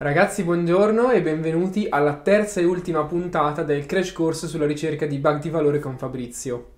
Ragazzi, buongiorno e benvenuti alla terza e ultima puntata del crash course sulla ricerca di bug di valore con Fabrizio.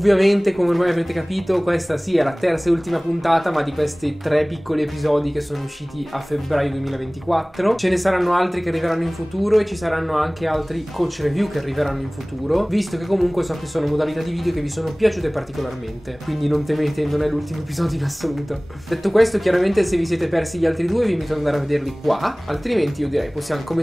Ovviamente, come ormai avrete capito, questa sì è la terza e ultima puntata, ma di questi tre piccoli episodi che sono usciti a febbraio 2024. Ce ne saranno altri che arriveranno in futuro e ci saranno anche altri coach review che arriveranno in futuro, visto che comunque so che sono modalità di video che vi sono piaciute particolarmente. Quindi non temete, non è l'ultimo episodio in assoluto. Detto questo, chiaramente se vi siete persi gli altri due vi invito ad andare a vederli qua, altrimenti io direi possiamo come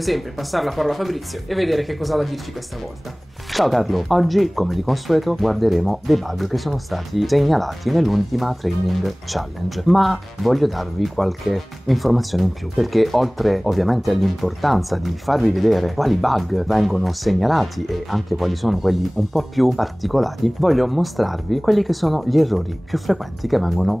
sempre passare la parola a Fabrizio e vedere che cosa ha da dirci questa volta. Ciao Carlo, oggi come di consueto guarderemo dei bug che sono stati segnalati nell'ultima training challenge, ma voglio darvi qualche informazione in più perché oltre ovviamente all'importanza di farvi vedere quali bug vengono segnalati e anche quali sono quelli un po' più particolari, voglio mostrarvi quelli che sono gli errori più frequenti che vengono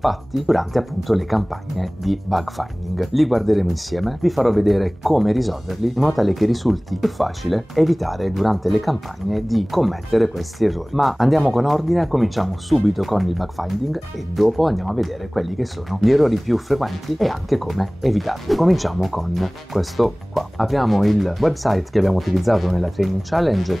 fatti durante appunto le campagne di bug finding. Li guarderemo insieme, vi farò vedere come risolverli in modo tale che risulti più facile evitare durante le campagne di commettere questi errori. Ma andiamo con ordine, cominciamo subito con il bug finding e dopo andiamo a vedere quelli che sono gli errori più frequenti e anche come evitarli. Cominciamo con questo qua. Apriamo il website che abbiamo utilizzato nella training challenge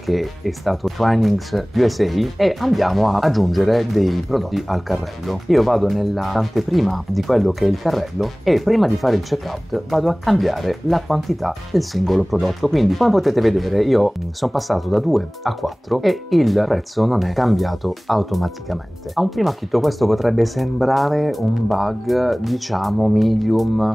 che è stato Trainings USA e andiamo a aggiungere dei prodotti al carrello. Io vado nella anteprima di quello che è il carrello e prima di fare il checkout vado a cambiare la quantità del singolo prodotto. Quindi come potete vedere io sono passato da 2 a 4 e il prezzo non è cambiato automaticamente. A un primo acchito questo potrebbe sembrare un bug diciamo medium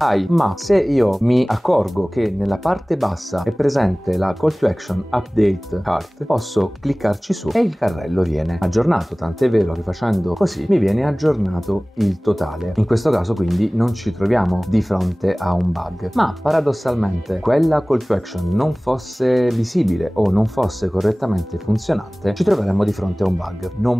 high, ma se io mi accorgo che nella parte bassa è presente la call to action update cart, posso cliccarci su e il carrello viene aggiornato, tant'è vero che facendo così mi viene aggiornato il totale. In questo caso quindi non ci troviamo di fronte a un bug, ma paradossalmente quella call to action non fosse visibile o non fosse correttamente funzionante, ci troveremmo di fronte a un bug. Non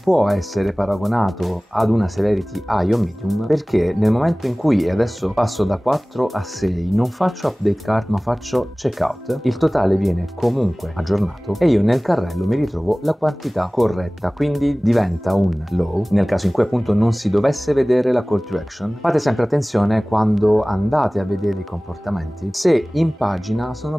può essere paragonato ad una severity high o medium perché nel momento in cui, adesso passo da 4 a 6, non faccio update cart ma faccio checkout, il totale viene comunque aggiornato e io nel carrello mi ritrovo la quantità corretta, quindi diventa un low, nel caso in cui appunto non si dovesse vedere la call to action. Fate sempre attenzione quando andate a vedere i comportamenti se in pagina sono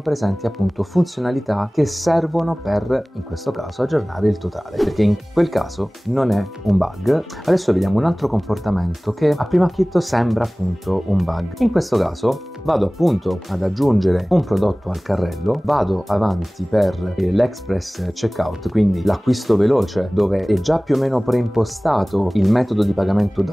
presenti appunto funzionalità che servono per in questo caso aggiornare il totale, perché in quel caso non è un bug. Adesso vediamo un altro comportamento che a primo acchito sembra appunto un bug. In questo caso vado appunto ad aggiungere un prodotto al carrello, vado avanti per eh, l'express checkout, quindi l'acquisto veloce dove è già più o meno preimpostato il metodo di pagamento da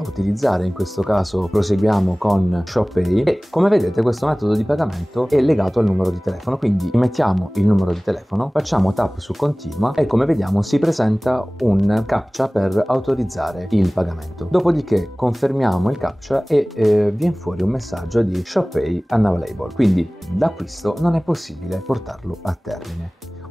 utilizzare, in questo caso proseguiamo con ShopPay e come vedete questo metodo di pagamento è legato al numero di telefono, quindi mettiamo il numero di telefono, facciamo tap su continua e come vediamo si presenta un captcha per autorizzare il pagamento. Dopodiché confermiamo il captcha e eh, viene fuori un messaggio di ShopPay unavailable, quindi l'acquisto non è possibile portarlo a termine.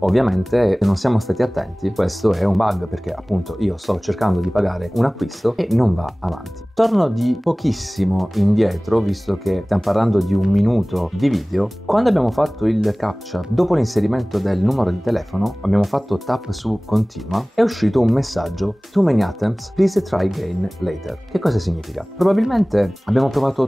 Ovviamente se non siamo stati attenti questo è un bug perché appunto io sto cercando di pagare un acquisto e non va avanti. Torno di pochissimo indietro visto che stiamo parlando di un minuto di video. Quando abbiamo fatto il captcha dopo l'inserimento del numero di telefono abbiamo fatto tap su continua è uscito un messaggio too many attempts please try again later. Che cosa significa? Probabilmente abbiamo provato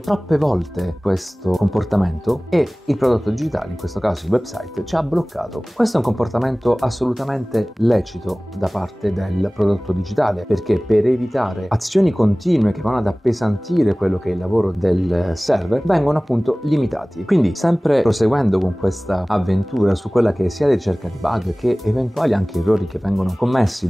troppe volte questo comportamento e il prodotto digitale in questo caso il website ci ha bloccato. Questo è un comportamento comportamento assolutamente lecito da parte del prodotto digitale perché per evitare azioni continue che vanno ad appesantire quello che è il lavoro del server vengono appunto limitati. Quindi sempre proseguendo con questa avventura su quella che sia la ricerca di bug che eventuali anche errori che vengono commessi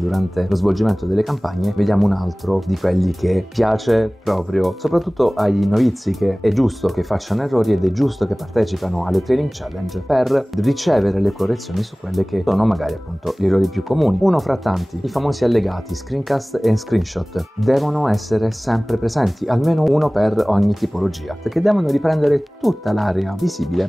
durante lo svolgimento delle campagne, vediamo un altro di quelli che piace proprio soprattutto agli novizi che è giusto che facciano errori ed è giusto che partecipano alle training challenge per ricevere le correzioni su quelle che sono magari appunto gli errori più comuni. Uno fra tanti, i famosi allegati screencast e screenshot devono essere sempre presenti, almeno uno per ogni tipologia, perché devono riprendere tutta l'area visibile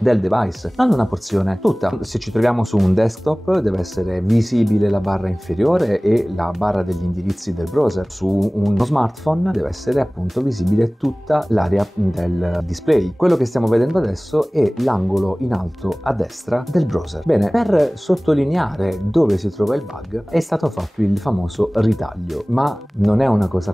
del device, non una porzione, tutta. Se ci troviamo su un desktop deve essere visibile la barra inferiore e la barra degli indirizzi del browser. Su uno smartphone deve essere appunto visibile tutta l'area del display. Quello che stiamo vedendo adesso è l'angolo in alto a destra del browser. Bene, per sottolineare dove si trova il bug è stato fatto il famoso ritaglio, ma non è una cosa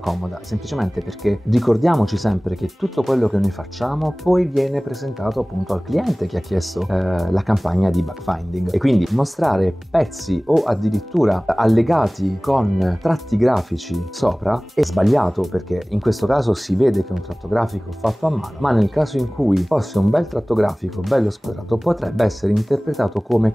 comoda, semplicemente perché ricordiamoci sempre che tutto quello che noi facciamo poi viene presentato appunto al cliente che ha chiesto eh, la campagna di bug finding. E quindi mostrare pezzi o addirittura allegati con tratti grafici sopra è sbagliato perché in questo caso si vede che è un tratto grafico fatto a mano, ma nel caso in cui fosse un bel tratto grafico bello squadrato potrebbe essere interpretato come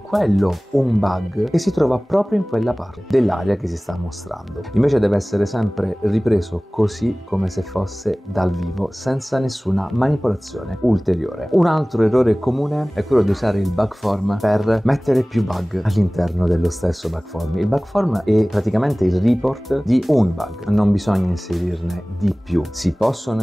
quello un bug che si trova proprio in quella parte dell'area che si sta mostrando. Invece deve essere sempre ripreso così come se fosse dal vivo senza nessuna manipolazione ulteriore. Un altro errore comune è quello di usare il bug form per mettere più bug all'interno dello stesso bug form. Il bug form è praticamente il report di un bug, non bisogna inserirne di più. Si possono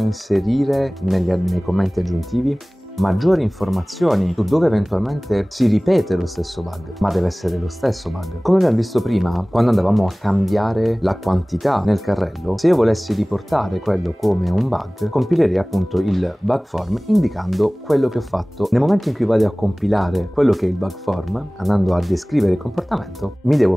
inserire negli, nei commenti aggiuntivi maggiori informazioni su dove eventualmente si ripete lo stesso bug, ma deve essere lo stesso bug. Come abbiamo visto prima, quando andavamo a cambiare la quantità nel carrello, se io volessi riportare quello come un bug, compilerei appunto il bug form indicando quello che ho fatto. Nel momento in cui vado a compilare quello che è il bug form, andando a descrivere il comportamento, mi devo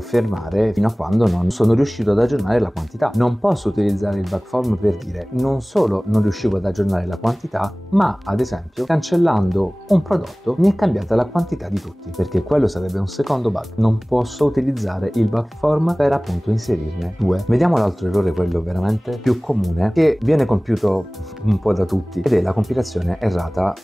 fermare fino a quando non sono riuscito ad aggiornare la quantità. Non posso utilizzare il bug form per dire non solo non riuscivo ad aggiornare la quantità, ma ad esempio cancellare cancellando un prodotto mi è cambiata la quantità di tutti, perché quello sarebbe un secondo bug. Non posso utilizzare il bug form per appunto inserirne due. Vediamo l'altro errore, quello veramente più comune, che viene compiuto un po' da tutti, ed è la compilazione errata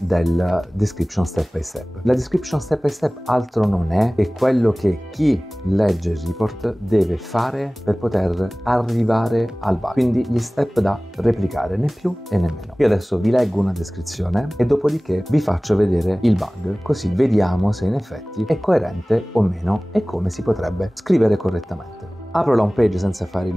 del description step by step. La description step by step altro non è che quello che chi legge il report deve fare per poter arrivare al bug. Quindi gli step da replicare, né più e né meno. Io adesso vi leggo una descrizione e dopodiché che vi faccio vedere il bug, così vediamo se in effetti è coerente o meno e come si potrebbe scrivere correttamente. Apro la home page senza fare il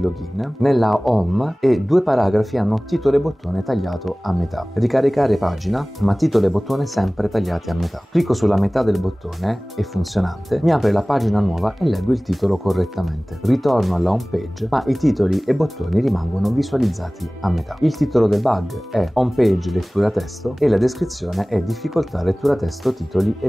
login. Nella home e due paragrafi hanno titolo e bottone tagliato a metà. Ricaricare pagina, ma titolo e bottone sempre tagliati a metà. Clicco sulla metà del bottone, è funzionante, mi apre la pagina nuova e leggo il titolo correttamente. Ritorno alla home page, ma i titoli e bottoni rimangono visualizzati a metà. Il titolo del bug è home page lettura testo e la descrizione è difficoltà lettura testo titoli e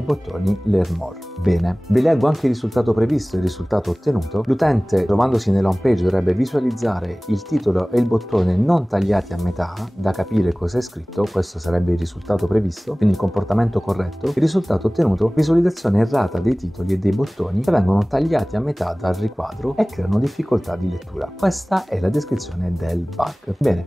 bottoni learn more. Bene, vi leggo anche il risultato previsto e il risultato ottenuto. L'utente trovandosi nella home page dovrebbe visualizzare il titolo e il bottone non tagliati a metà, da capire cosa è scritto, questo sarebbe il risultato previsto, quindi il comportamento corretto. Il risultato ottenuto, visualizzazione errata dei titoli e dei bottoni che vengono tagliati a metà dal riquadro e creano difficoltà di lettura. Questa è la descrizione del bug. Bene,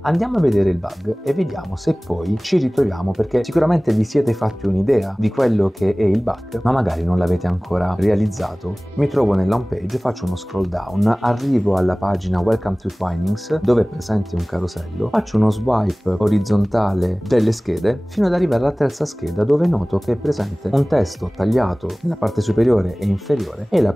andiamo a vedere il bug e vediamo se poi ci ritroviamo perché sicuramente vi siete fatti un'idea di quello che è il bug, ma magari non l'avete ancora realizzato. Mi trovo nella home page, faccio uno scroll down, arrivo alla pagina Welcome to Twinings dove è presente un carosello, faccio uno swipe orizzontale delle schede fino ad arrivare alla terza scheda dove noto che è presente un testo tagliato nella parte superiore e inferiore e la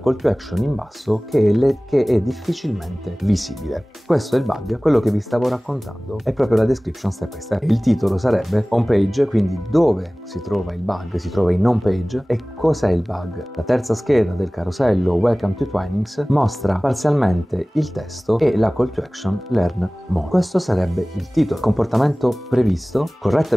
call to action in basso che è, le, che è difficilmente visibile. Questo è il bug, quello che vi stavo raccontando è proprio la description step by step. Il titolo sarebbe home page, quindi dove si trova il bug, si trova in home page e cos'è il bug. La terza scheda del carosello Welcome to Twinings mostra parzialmente inizialmente il testo e la call to action learn more. Questo sarebbe il titolo. Comportamento previsto, corretta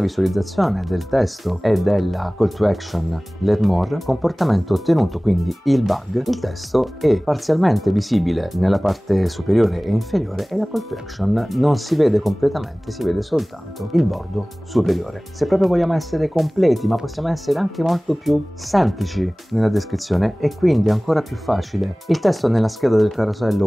visualizzazione del testo e della call to action learn more, comportamento ottenuto quindi il bug, il testo è parzialmente visibile nella parte superiore e inferiore e la call to action non si vede completamente, si vede soltanto il bordo superiore. Se proprio vogliamo essere completi, ma possiamo essere anche molto più semplici nella descrizione e quindi ancora più facile, il testo nella scheda del carosello carosello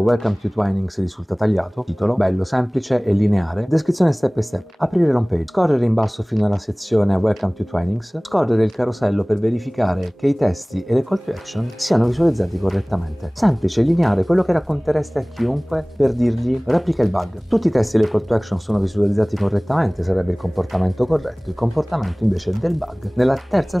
Welcome to Twinings risulta tagliato, titolo, bello, semplice e lineare, descrizione step by step, aprire l'home page, scorrere in basso fino alla sezione Welcome to Twinings, scorrere il carosello per verificare che i testi e le call to action siano visualizzati correttamente. Semplice, lineare, quello che raccontereste a chiunque per dirgli replica il bug. Tutti i testi e le call to action sono visualizzati correttamente, sarebbe il comportamento corretto, il comportamento invece del bug. Nella terza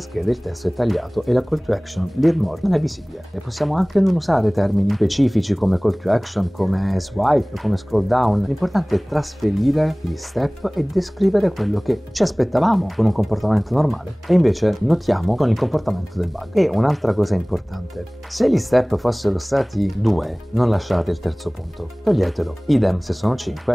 scheda il testo è tagliato e la call to action Lear More non è visibile. E possiamo anche non usare termini specifici come call to action, come swipe, come scroll down. L'importante è trasferire gli step e descrivere quello che ci aspettavamo con un comportamento normale e invece notiamo con il comportamento del bug. E un'altra cosa importante, se gli step fossero stati due, non lasciate il terzo punto, toglietelo. Idem se sono 5,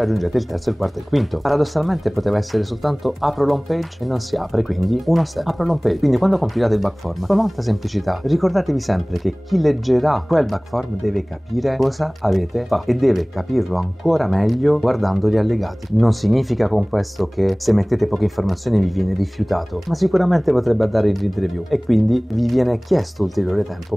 aggiungete il terzo, il quarto e il quinto. Paradossalmente poteva essere soltanto apro l'home page e non si apre, quindi uno step, apro l'home page. Quindi quando compilate il bug form, con molta semplicità, ricordatevi sempre che chi leggerà quel bug form deve capire cosa avete fatto e deve capirlo ancora meglio guardando gli allegati. Non significa con questo che se mettete poche informazioni vi viene rifiutato, ma sicuramente potrebbe dare il read review e quindi vi viene chiesto ulteriore tempo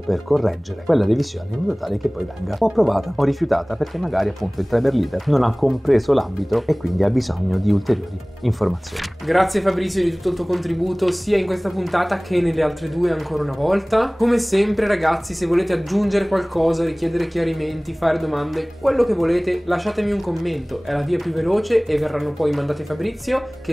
per correggere quella revisione in modo tale che poi venga o approvata o rifiutata perché magari appunto il driver leader non ha compreso l'ambito e quindi ha bisogno di ulteriori informazioni. Grazie Fabrizio di tutto il tuo contributo sia in questa puntata che nelle altre due ancora una volta. Come sempre ragazzi se volete aggiungere qualcosa, richiedere chiarimenti, fare domande, quello che volete lasciatemi un commento, è la via più veloce e verranno poi mandati Fabrizio che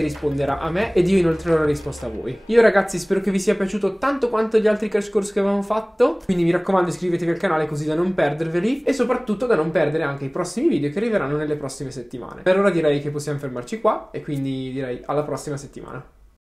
risponderà a me ed io inoltrerò la risposta a voi. Io ragazzi spero che vi sia piaciuto tanto quanto gli altri crash course che avevamo fatto, quindi mi raccomando iscrivetevi al canale così da non perderveli e soprattutto da non perdere anche i prossimi video che arriveranno nelle prossime settimane. Per ora direi che possiamo fermarci qua e quindi direi alla prossima settimana.